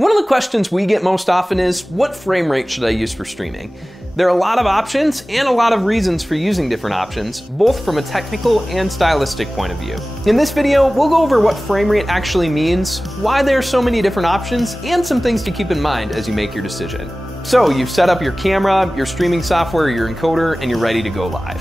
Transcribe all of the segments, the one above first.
One of the questions we get most often is, what frame rate should I use for streaming? There are a lot of options and a lot of reasons for using different options, both from a technical and stylistic point of view. In this video, we'll go over what frame rate actually means, why there are so many different options, and some things to keep in mind as you make your decision. So you've set up your camera, your streaming software, your encoder, and you're ready to go live.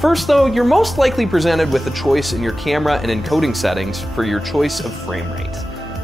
First though, you're most likely presented with a choice in your camera and encoding settings for your choice of frame rate.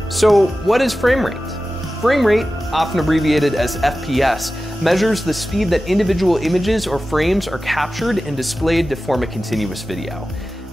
So what is frame rate? Frame rate, often abbreviated as FPS, measures the speed that individual images or frames are captured and displayed to form a continuous video.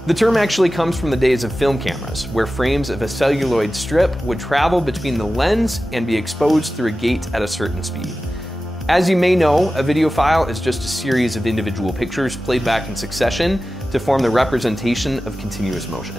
The term actually comes from the days of film cameras, where frames of a celluloid strip would travel between the lens and be exposed through a gate at a certain speed. As you may know, a video file is just a series of individual pictures played back in succession to form the representation of continuous motion.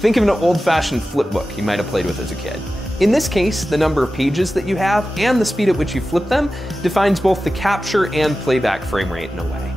Think of an old-fashioned flipbook you might have played with as a kid. In this case, the number of pages that you have and the speed at which you flip them defines both the capture and playback frame rate in a way.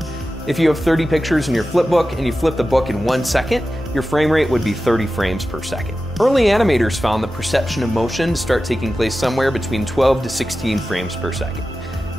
If you have 30 pictures in your flipbook and you flip the book in one second, your frame rate would be 30 frames per second. Early animators found the perception of motion to start taking place somewhere between 12 to 16 frames per second.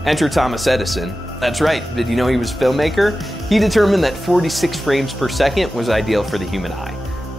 Enter Thomas Edison. That's right, did you know he was a filmmaker? He determined that 46 frames per second was ideal for the human eye.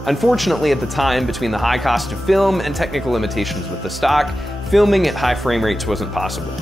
Unfortunately, at the time, between the high cost of film and technical limitations with the stock, filming at high frame rates wasn't possible.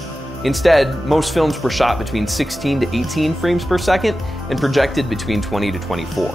Instead, most films were shot between 16 to 18 frames per second and projected between 20 to 24.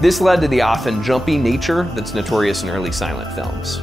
This led to the often jumpy nature that's notorious in early silent films.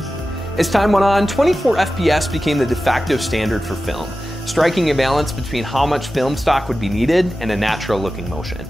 As time went on, 24 FPS became the de facto standard for film, striking a balance between how much film stock would be needed and a natural looking motion.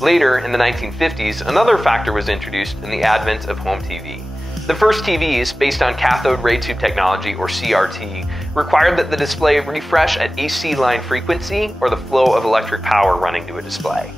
Later, in the 1950s, another factor was introduced in the advent of home TV. The first TVs, based on cathode ray tube technology, or CRT, required that the display refresh at AC line frequency or the flow of electric power running to a display.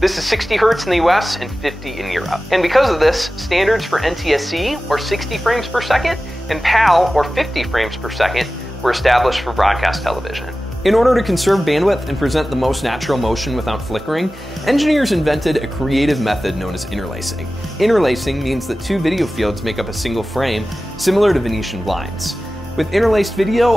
This is 60 Hz in the US and 50 in Europe. And because of this, standards for NTSC, or 60 frames per second, and PAL, or 50 frames per second, were established for broadcast television. In order to conserve bandwidth and present the most natural motion without flickering, engineers invented a creative method known as interlacing. Interlacing means that two video fields make up a single frame, similar to Venetian blinds. With interlaced video,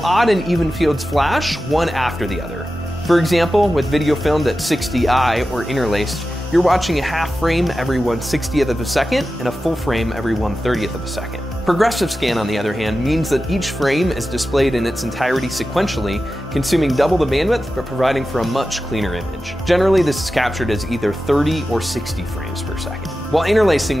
odd and even fields flash, one after the other. For example, with video filmed at 60i or interlaced, you're watching a half frame every 160th of a second and a full frame every 130th of a second. Progressive scan, on the other hand, means that each frame is displayed in its entirety sequentially, consuming double the bandwidth but providing for a much cleaner image. Generally, this is captured as either 30 or 60 frames per second. While interlacing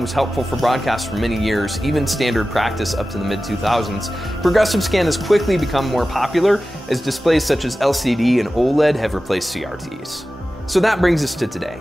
was helpful for broadcasts for many years, even standard practice up to the mid 2000s, progressive scan has quickly become more popular as displays such as LCD and OLED have replaced CRTs. So that brings us to today.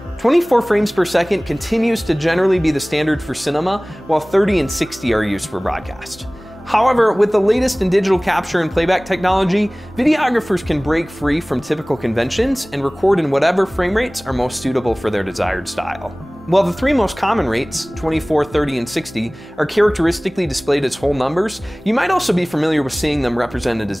24 frames per second continues to generally be the standard for cinema, while 30 and 60 are used for broadcast. However, with the latest in digital capture and playback technology, videographers can break free from typical conventions and record in whatever frame rates are most suitable for their desired style. While the three most common rates, 24, 30, and 60, are characteristically displayed as whole numbers, you might also be familiar with seeing them represented as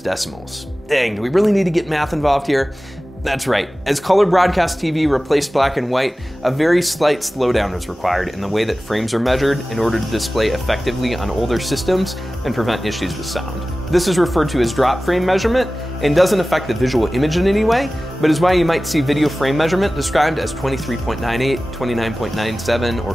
decimals. Dang, do we really need to get math involved here? That's right. As color broadcast TV replaced black and white, a very slight slowdown was required in the way that frames are measured in order to display effectively on older systems and prevent issues with sound. This is referred to as drop frame measurement and doesn't affect the visual image in any way, but is why you might see video frame measurement described as 23.98, 29.97, or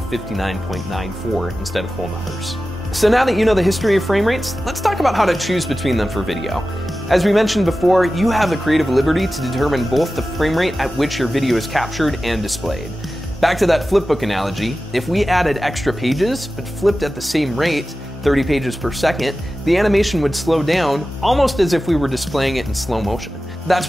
59.94 instead of whole numbers. So now that you know the history of frame rates, let's talk about how to choose between them for video. As we mentioned before, you have the creative liberty to determine both the frame rate at which your video is captured and displayed. Back to that flipbook analogy, if we added extra pages but flipped at the same rate, 30 pages per second, the animation would slow down almost as if we were displaying it in slow motion. That's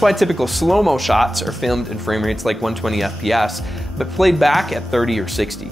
why typical slow-mo shots are filmed in frame rates like 120 FPS, but played back at 30 or 60.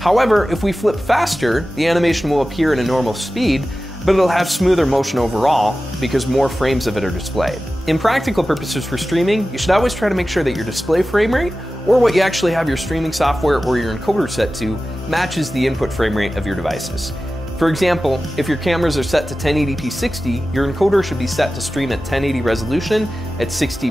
However, if we flip faster, the animation will appear in a normal speed, but it'll have smoother motion overall because more frames of it are displayed. In practical purposes for streaming, you should always try to make sure that your display frame rate, or what you actually have your streaming software or your encoder set to, matches the input frame rate of your devices. For example, if your cameras are set to 1080p 60, your encoder should be set to stream at 1080 resolution at 60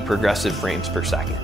progressive frames per second.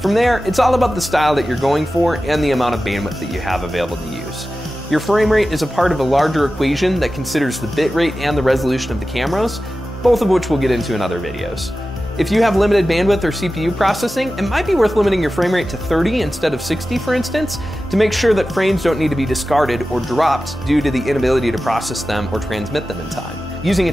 From there, it's all about the style that you're going for and the amount of bandwidth that you have available to use. Your frame rate is a part of a larger equation that considers the bit rate and the resolution of the cameras, both of which we'll get into in other videos. If you have limited bandwidth or CPU processing, it might be worth limiting your frame rate to 30 instead of 60 for instance, to make sure that frames don't need to be discarded or dropped due to the inability to process them or transmit them in time. Using a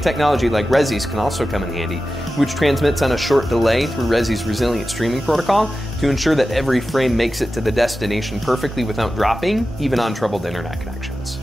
technology like Resi can also come in handy, which transmits on a short delay through Resi's resilient streaming protocol to ensure that every frame makes it to the destination perfectly without dropping, even on troubled internet connections.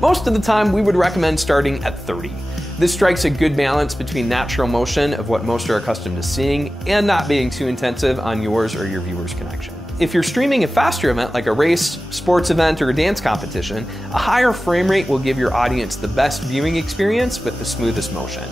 Most of the time, we would recommend starting at 30. This strikes a good balance between natural motion of what most are accustomed to seeing and not being too intensive on yours or your viewer's connection. If you're streaming a faster event like a race, sports event, or a dance competition, a higher frame rate will give your audience the best viewing experience with the smoothest motion.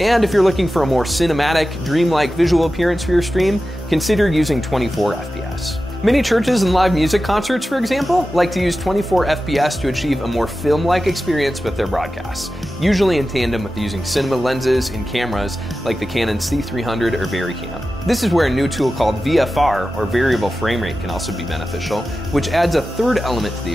And if you're looking for a more cinematic, dreamlike visual appearance for your stream, consider using 24 FPS. Many churches and live music concerts, for example, like to use 24 FPS to achieve a more film-like experience with their broadcasts, usually in tandem with using cinema lenses and cameras like the Canon C300 or VariCam. This is where a new tool called VFR, or variable frame rate, can also be beneficial, which adds a third element to the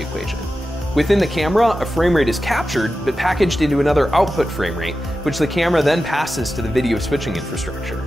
equation. Within the camera, a frame rate is captured, but packaged into another output frame rate, which the camera then passes to the video switching infrastructure.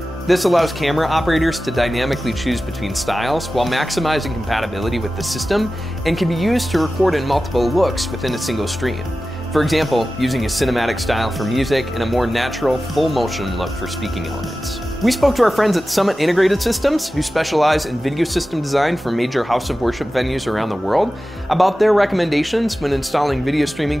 This allows camera operators to dynamically choose between styles while maximizing compatibility with the system and can be used to record in multiple looks within a single stream. For example, using a cinematic style for music and a more natural, full motion look for speaking elements. We spoke to our friends at Summit Integrated Systems, who specialize in video system design for major house of worship venues around the world, about their recommendations when installing video streaming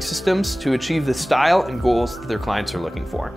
systems to achieve the style and goals that their clients are looking for.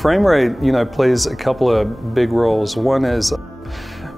Frame rate, you know, plays a couple of big roles. One is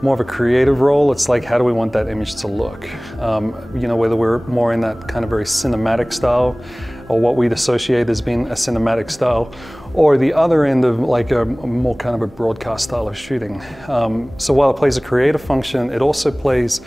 more of a creative role. It's like, how do we want that image to look? Um, you know, whether we're more in that kind of very cinematic style or what we'd associate as being a cinematic style, or the other end of like a, more kind of a broadcast style of shooting. Um, so while it plays a creative function, it also plays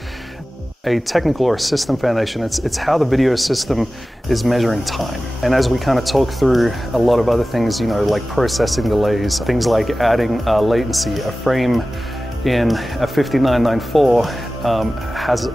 a technical or a system foundation. It's, it's how the video system is measuring time. And as we kind of talk through a lot of other things, you know, like processing delays, things like adding uh, latency, a frame in a 5994 um, has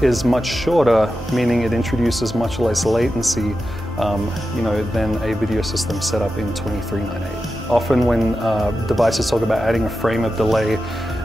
is much shorter, meaning it introduces much less latency um, you know, than a video system set up in 2398. Often when uh, devices talk about adding a frame of delay,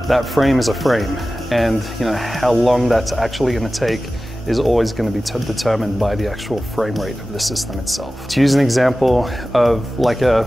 that frame is a frame and you know how long that's actually going to take is always going to be determined by the actual frame rate of the system itself. To use an example of like a,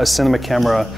a cinema camera,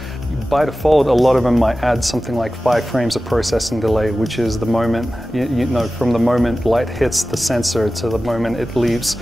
by default, a lot of them might add something like five frames of processing delay, which is the moment, you, you know, from the moment light hits the sensor to the moment it leaves,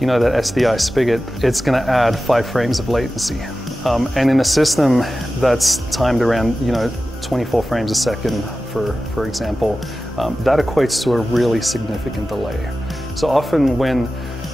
you know, that SDI spigot, it's going to add five frames of latency. Um, and in a system that's timed around, you know, 24 frames a second, for, for example, um, that equates to a really significant delay. So often when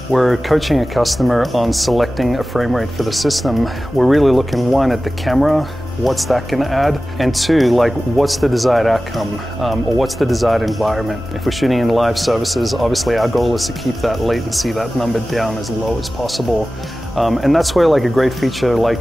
we're coaching a customer on selecting a frame rate for the system, we're really looking one at the camera, what's that going to add, and two, like what's the desired outcome um, or what's the desired environment. If we're shooting in live services, obviously our goal is to keep that latency, that number down as low as possible. Um, and that's where like a great feature like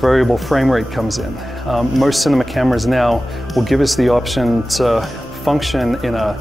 variable frame rate comes in. Um, most cinema cameras now will give us the option to function in a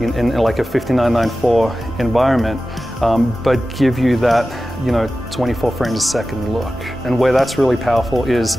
in, in like a 5994 environment, um, but give you that you know 24 frames a second look. And where that's really powerful is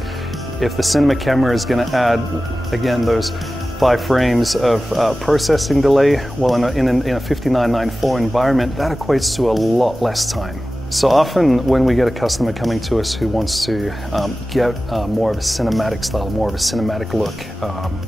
if the cinema camera is going to add again those five frames of uh, processing delay, well in a, in, a, in a 5994 environment, that equates to a lot less time. So often when we get a customer coming to us who wants to um, get uh, more of a cinematic style, more of a cinematic look um,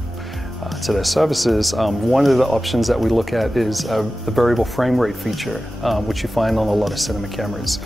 to their services, um, one of the options that we look at is uh, the variable frame rate feature, um, which you find on a lot of cinema cameras.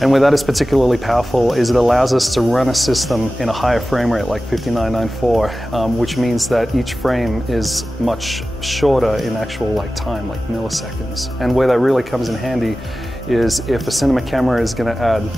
And where that is particularly powerful is it allows us to run a system in a higher frame rate like 5994, um, which means that each frame is much shorter in actual like time, like milliseconds. And where that really comes in handy is if a cinema camera is going to add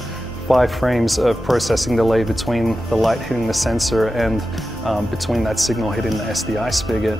five frames of processing delay between the light hitting the sensor and um, between that signal hitting the SDI spigot,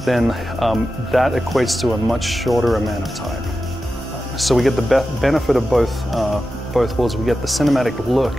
then um, that equates to a much shorter amount of time. So we get the be benefit of both, uh, both worlds. We get the cinematic look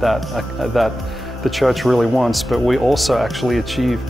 that, uh, that the church really wants, but we also actually achieve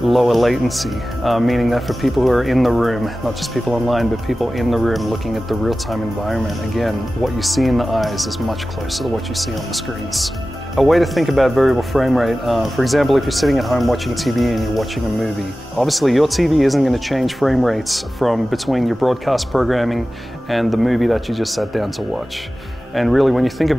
lower latency, uh, meaning that for people who are in the room, not just people online, but people in the room looking at the real-time environment, again, what you see in the eyes is much closer to what you see on the screens. a way to think about variable frame rate, uh, for example, if you're sitting at home watching TV and you're watching a movie, obviously your TV isn't going to change frame rates from between your broadcast programming and the movie that you just sat down to watch. And really, when you think of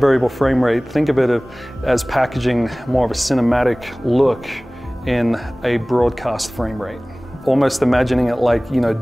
variable frame rate, think of it as packaging more of a cinematic look in a broadcast frame rate. Almost imagining it like, you know,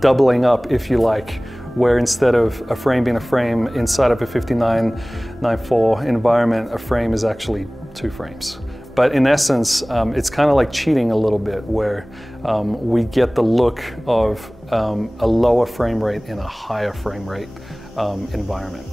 doubling up, if you like, where instead of a frame being a frame inside of a 5994 environment, a frame is actually two frames. But in essence, um, it's kind of like cheating a little bit where um, we get the look of um, a lower frame rate in a higher frame rate um, environment.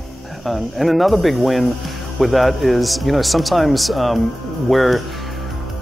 And another big win with that is, you know, sometimes um, where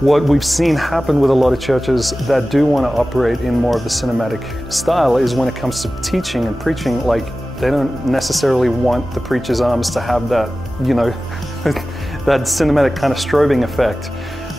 what we've seen happen with a lot of churches that do want to operate in more of the cinematic style is when it comes to teaching and preaching, like they don't necessarily want the preacher's arms to have that, you know, that cinematic kind of strobing effect.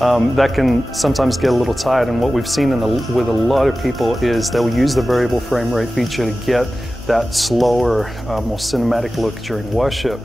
Um, that can sometimes get a little tired. And what we've seen with a lot of people is they'll use the variable frame rate feature to get that slower, uh, more cinematic look during worship,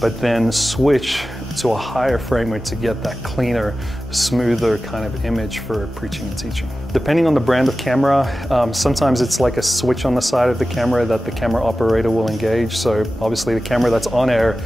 but then switch to a higher frame rate to get that cleaner, smoother kind of image for preaching and teaching. Depending on the brand of camera, um, sometimes it's like a switch on the side of the camera that the camera operator will engage. So obviously the camera that's on air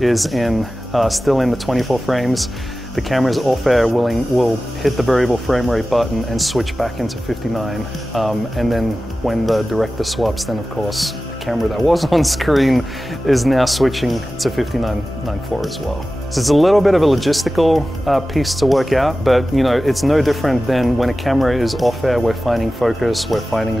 is in uh, still in the 24 frames. The camera's off air will, will hit the variable frame rate button and switch back into 59. Um, and then when the director swaps, then of course camera that was on screen is now switching to 5994 as well. So it's a little bit of a logistical uh, piece to work out, but you know, it's no different than when a camera is off air, we're finding focus, we're finding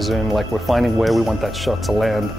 zoom, like we're finding where we want that shot to land.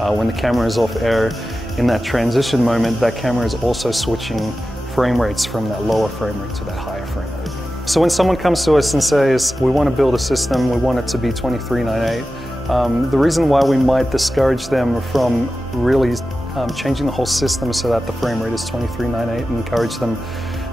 Uh, when the camera is off air, in that transition moment, that camera is also switching frame rates from that lower frame rate to that higher frame rate. So when someone comes to us and says, we want to build a system, we want it to be 2398, um, the reason why we might discourage them from really um, changing the whole system so that the frame rate is 2398 and encourage them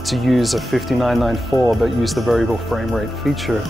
to use a 5994 but use the variable frame rate feature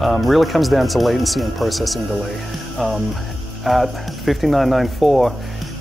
um, really comes down to latency and processing delay. Um, at 5994,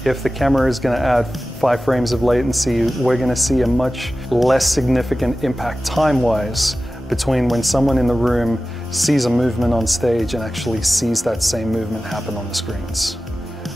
if the camera is going to add five frames of latency, we're going to see a much less significant impact time-wise between when someone in the room sees a movement on stage and actually sees that same movement happen on the screens.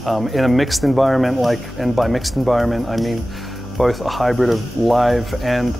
Um, in a mixed environment, like, and by mixed environment, I mean both a hybrid of live and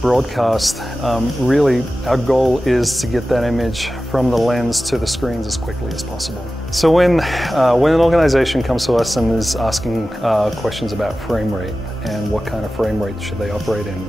broadcast, um, really our goal is to get that image from the lens to the screens as quickly as possible. So when, uh, when an organization comes to us and is asking uh, questions about frame rate and what kind of frame rate should they operate in,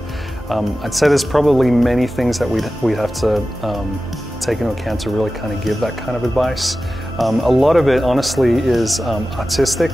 um, I'd say there's probably many things that we'd, we'd have to um, take into account to really kind of give that kind of advice. Um, a lot of it, honestly, is um, artistic.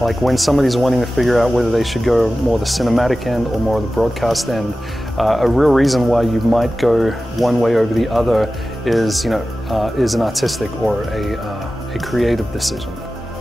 Like when somebody's wanting to figure out whether they should go more the cinematic end or more the broadcast end, uh, a real reason why you might go one way over the other is, you know, uh, is an artistic or a, uh, a creative decision.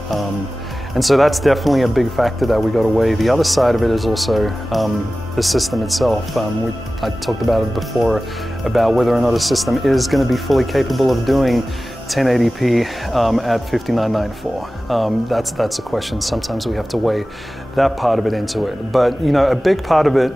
Um, and so that's definitely a big factor that we got to weigh. The other side of it is also um, the system itself. Um, we, I talked about it before about whether or not a system is going to be fully capable of doing 1080p um, at 5994. Um, that's that's a question. Sometimes we have to weigh that part of it into it. But you know, a big part of it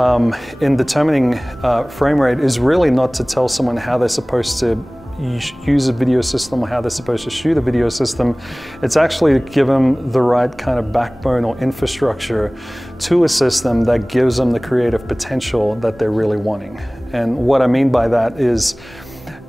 um, in determining uh, frame rate is really not to tell someone how they're supposed to use a video system or how they're supposed to shoot a video system. It's actually to give them the right kind of backbone or infrastructure to a system that gives them the creative potential that they're really wanting. And what I mean by that is,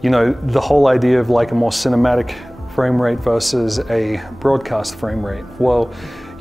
you know, the whole idea of like a more cinematic frame rate versus a broadcast frame rate. Well,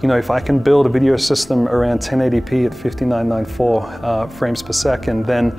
you know, if I can build a video system around 1080p at 5994 uh, frames per second, then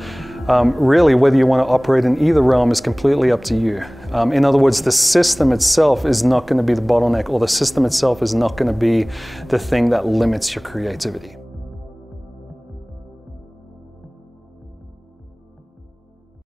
um, really, whether you want to operate in either realm is completely up to you. Um, in other words, the system itself is not going to be the bottleneck, or the system itself is not going to be the thing that limits your creativity.